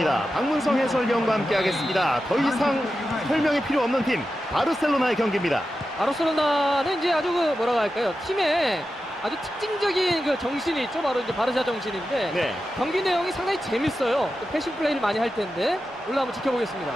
시작합니다. 박문성 해설위원과 함께하겠습니다. 더 이상 설명이 필요 없는 팀 바르셀로나의 경기입니다. 바르셀로나는 이제 아주 그 뭐라고 할까요? 팀에 아주 특징적인 그 정신이 있죠. 바로 이제 바르샤 정신인데 네, 경기 내용이 상당히 재밌어요. 또 패싱 플레이를 많이 할 텐데 올라 한번 지켜보겠습니다.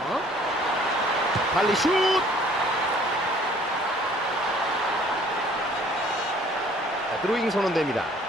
발리 슛. 자, 드로잉 선언됩니다.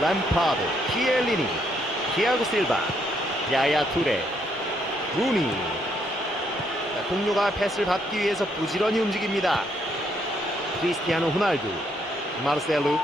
람파드, 키엘리니, 디아고 실바, 야야 투레, 루니. 자, 동료가 패스를 받기 위해서 부지런히 움직입니다. 크리스티아노 호날두, 마르셀루,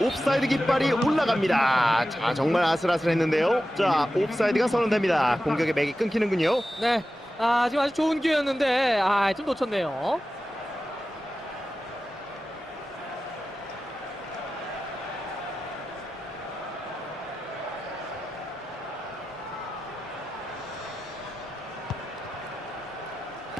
옵사이드 깃발이 올라갑니다. 자, 정말 아슬아슬했는데요. 자, 옵사이드가 선언됩니다. 공격의 맥이 끊기는군요. 네. 아, 지금 아주 좋은 기회였는데 아, 좀 놓쳤네요.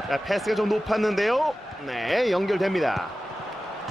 자, 패스가 좀 높았는데요. 네, 연결됩니다.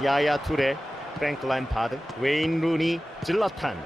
야야 투레, 프랭크 램파드, 웨인 루니, 질라탄,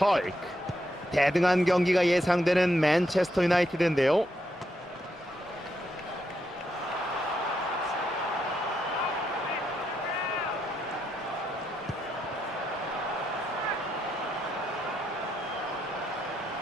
헐크. 대등한 경기가 예상되는 맨체스터 유나이티드인데요.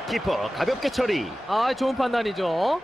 키퍼 가볍게 처리. 아, 좋은 판단이죠.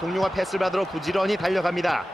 동료가 패스를 받으러 부지런히 달려갑니다.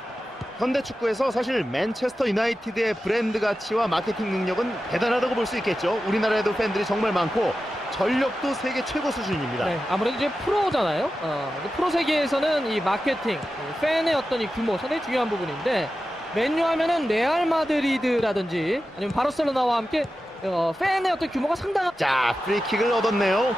현대 축구에서 사실 맨체스터 유나이티드의 브랜드 가치와 마케팅 능력은 대단하다고 볼 수 있겠죠. 우리나라에도 팬들이 정말 많고 전력도 세계 최고 수준입니다. 네, 아무래도 이제 프로잖아요. 어, 프로 세계에서는 이 마케팅, 이 팬의 어떤 이 규모 상당히 중요한 부분인데 맨유 하면은 레알 마드리드라든지 아니면 바르셀로나와 함께 어, 팬의 어떤 규모가 상당한 자, 프리킥을 얻었네요.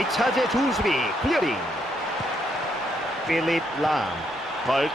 리차즈의 좋은 수비, 클리어링. 필립 람, 헐크.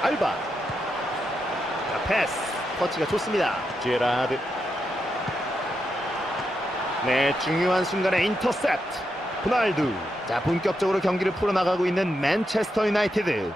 알바. 자, 패스. 터치가 좋습니다. 제라드. 네, 중요한 순간에 인터셉트. 호날두. 자, 본격적으로 경기를 풀어나가고 있는 맨체스터 유나이티드.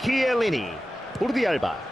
키엘리니, 보르디 알바,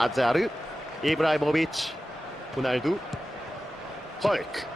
아자르, 이브라이모비치, 호날두, 헐크.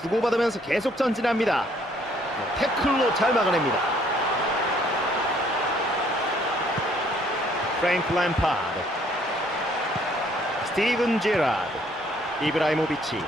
주고받으면서 계속 전진합니다. 네, 태클로 잘 막아냅니다. 프랭크 램파드, 스티븐 제라드, 이브라이모비치.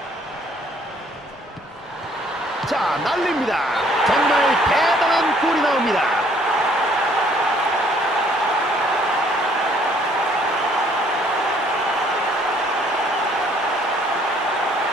자, 날립니다. 정말 대단한 골이 나옵니다.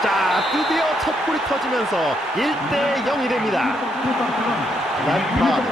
자, 드디어 첫 골이 터지면서 1대 0이 됩니다. 람파드,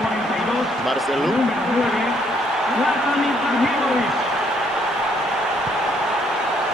마르셀루,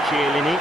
키엘리니,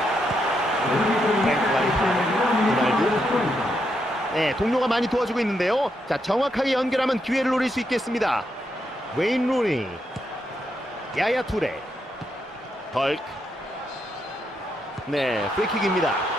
호날두. 네, 동료가 많이 도와주고 있는데요. 자, 정확하게 연결하면 기회를 노릴 수 있겠습니다. 웨인 루니, 야야 투레, 덜크. 네, 프리킥입니다.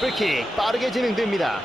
프리킥 빠르게 진행됩니다.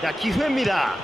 자, 기회입니다.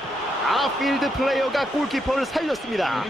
아, 필드 플레이어가 골키퍼를 살렸습니다.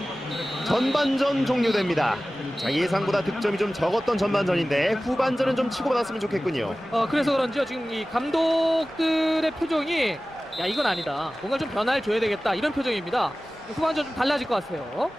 전반전 종료됩니다. 자, 예상보다 득점이 좀 적었던 전반전인데 후반전은 좀 치고받았으면 좋겠군요. 어, 그래서 그런지요. 지금 이 감독들의 표정이 야, 이건 아니다. 뭔가 좀 변화를 줘야 되겠다. 이런 표정입니다. 후반전 좀 달라질 것 같아요.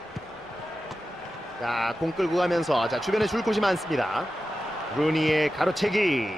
자, 공 끌고 가면서 자, 주변에 줄 곳이 많습니다. 루니의 가로채기.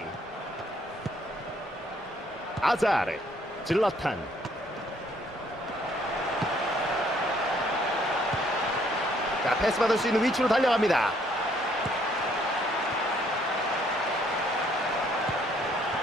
아자르, 질라탄. 자, 패스 받을 수 있는 위치로 달려갑니다.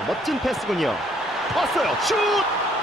멋진 패스군요. 왔어요. 슛!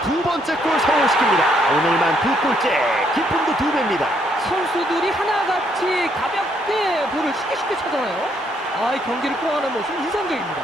두 번째 골 성공시킵니다. 오늘만 두 골째. 기쁨도 두 배입니다. 선수들이 하나같이 가볍게 볼을 쉽게 쉽게 차잖아요. 아, 이 경기를 끌어가는 모습 인상적입니다.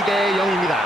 이대 0입니다.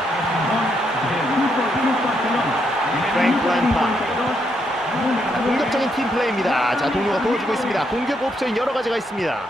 프랭크 램파 공격적인 팀 플레이입니다. 자, 동료가 도와주고 있습니다. 공격 옵션이 여러 가지가 있습니다.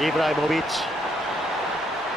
이브라이모비치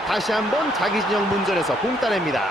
다시 한번 자기 진영 문전에서 공 따냅니다.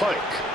헐크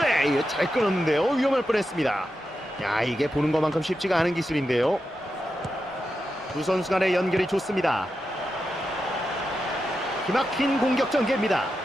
네, 잘 끊었는데요. 위험할 뻔했습니다. 야, 이게 보는 것만큼 쉽지가 않은 기술인데요. 두 선수 간의 연결이 좋습니다. 기막힌 공격 전개입니다.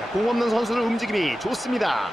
자, 공 없는 선수들 움직임이 좋습니다.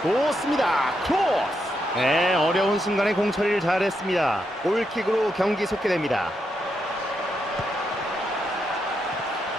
좋습니다. 크로스. 네, 어려운 순간에 공 처리를 잘했습니다. 골킥으로 경기 속게됩니다.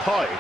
헐크.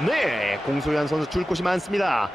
네, 공소현 선수 줄 곳이 많습니다.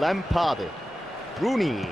램파드, 루니,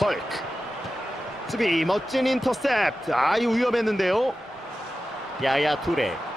헐크. 수비 멋진 인터셉트. 아유 위험했는데요. 야야 투레.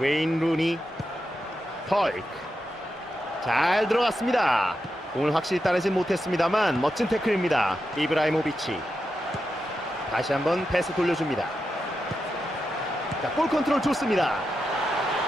웨인 루니. 헐크. 잘 들어갔습니다. 공을 확실히 따내진 못했습니다만 멋진 태클입니다. 이브라이모비치. 다시 한번 패스 돌려줍니다. 자, 볼 컨트롤 좋습니다.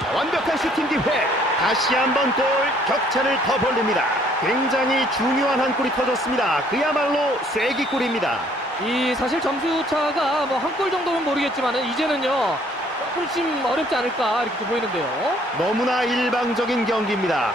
자, 완벽한 슈팅 기회. 다시 한번 골 격차를 더 벌립니다. 굉장히 중요한 한 골이 터졌습니다. 그야말로 쐐기골입니다. 이 사실 점수 차가 뭐 한 골 정도는 모르겠지만 이제는요 조금씩 어렵지 않을까 이렇게 좀 보이는데요. 너무나 일방적인 경기입니다.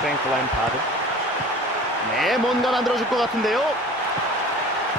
프랭크 램파드. 네, 뭔가 만들어줄 것 같은데요.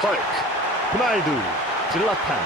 헐크, 후날두, 질라탄.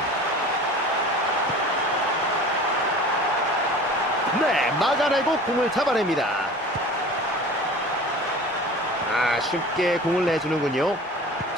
네, 막아내고 공을 잡아냅니다. 아, 쉽게 공을 내주는군요.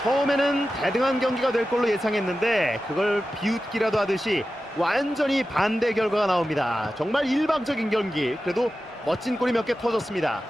처음에는 대등한 경기가 될 걸로 예상했는데 그걸 비웃기라도 하듯이 완전히 반대 결과가 나옵니다. 정말 일방적인 경기. 그래도 멋진 골이 몇 개 터졌습니다.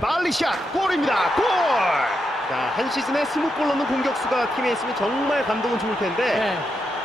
빨리 샷! 골입니다! 골! 자, 한 시즌에 20골 넣는 공격수가 팀에 있으면 정말 감동은 좋을 텐데 네.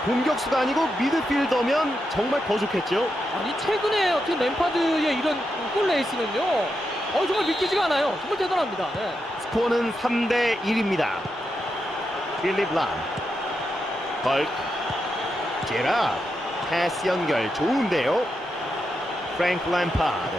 공격수가 아니고 미드필더면 정말 더 좋겠죠. 아니 최근에 어떤 램파드의 이런 골 레이스는요. 어 정말 믿기지가 않아요. 정말 대단합니다. 네. 스코어는 3대 1입니다. 필립 람, 벌크, 제라, 패스 연결 좋은데요. 프랭크 램파드.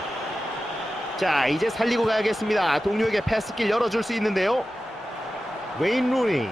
자, 이제 살리고 가야겠습니다. 동료에게 패스길 열어줄 수 있는데요. 웨인 루니.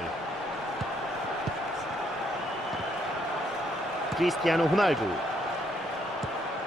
크리스티아노 호날두.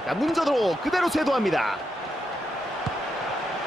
자, 문전으로 그대로 쇄도합니다.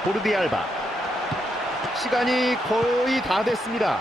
보르디 알바. 시간이 거의 다 됐습니다.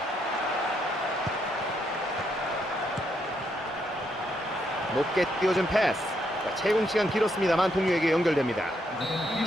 높게 띄워준 패스. 자, 채공 시간 길었습니다만 동료에게 연결됩니다.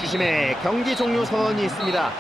주심의 경기 종료 선언이 있습니다.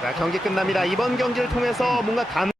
자, 경기 끝납니다. 이번 경기를 통해서 뭔가 단